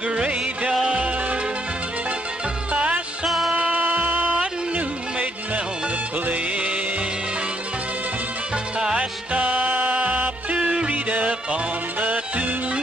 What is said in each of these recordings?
graveyard. I saw a new-made on the place. I stopped to read up on the two.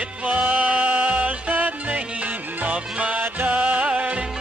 It was the name of my darling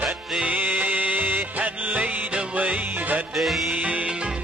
that they had laid away that day.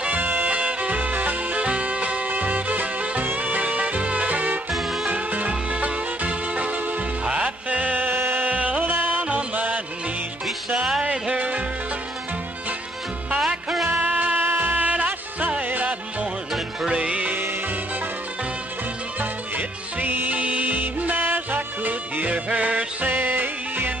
It seemed as I could hear her saying,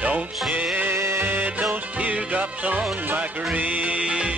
Don't shed those teardrops on my grave.